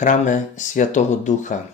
Храме Святого Духа,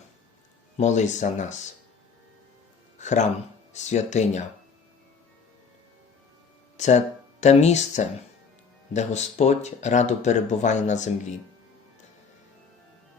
молись за нас. Храм, святиня. Це те місце, де Господь радо перебуває на землі.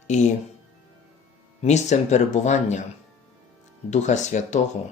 І місцем перебування Духа Святого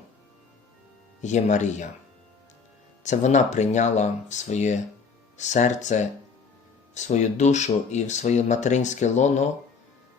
є Марія. Це вона прийняла в своє серце, в свою душу і в своє материнське лоно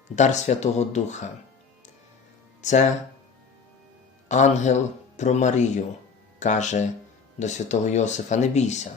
дар Святого Духа. Це ангел про Марію каже до святого Йосифа: не бійся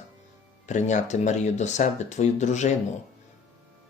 прийняти Марію до себе, твою дружину,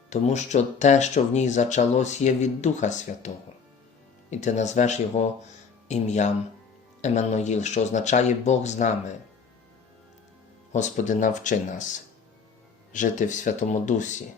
тому що те, що в ній зачалось, є від Духа Святого, і ти назвеш його ім'ям Еммануїл, що означає Бог з нами. Господи, навчи нас жити в Святому Дусі.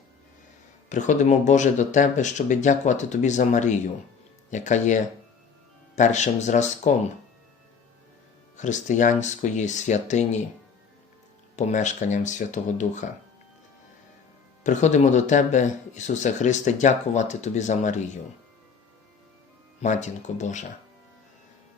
Приходимо, Боже, до Тебе, щоб дякувати Тобі за Марію, яка є першим зразком християнської святині, помешканням Святого Духа. Приходимо до Тебе, Ісусе Христе, дякувати Тобі за Марію. Матінко Божа,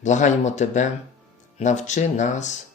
благаємо Тебе, навчи нас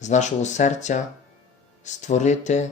з нашого серця створити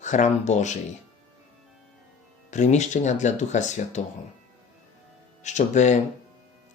храм Божий, приміщення для Духа Святого, щоб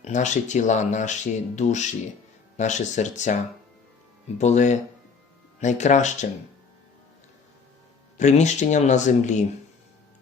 наші тіла, наші душі, наші серця були найкращим приміщенням на землі,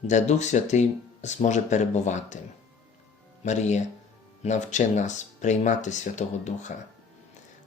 де Дух Святий зможе перебувати. Марія, навчи нас приймати Святого Духа,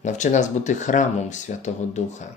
навчи нас бути храмом Святого Духа.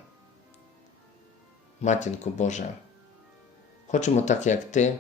Матінко Божа, хочемо так, як Ти,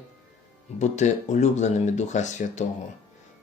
бути улюбленими Духа Святого.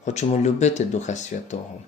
Хочемо любити Духа Святого,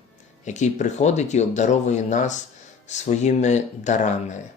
який приходить і обдаровує нас своїми дарами.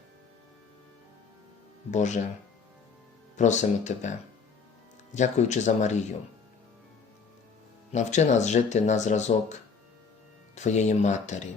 Боже, просимо Тебе, дякуючи за Марію. Навчи нас жити на зразок Твоєї Матері,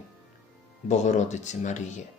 Богородиці Марії,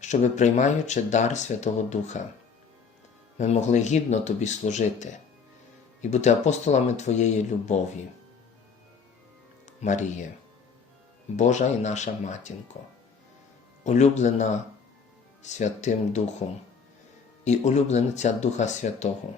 щоби, приймаючи дар Святого Духа, ми могли гідно Тобі служити і бути апостолами Твоєї любові. Маріє, Божа і наша матінко, улюблена Святим Духом і улюблениця Духа Святого,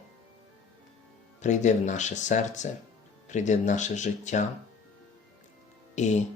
прийди в наше серце, прийди в наше життя і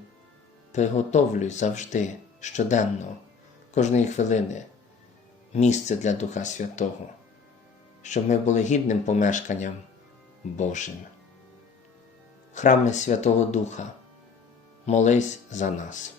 приготовлюй завжди, щоденно, кожної хвилини місце для Духа Святого, щоб ми були гідним помешканням Божим. Храми Святого Духа молись за нас.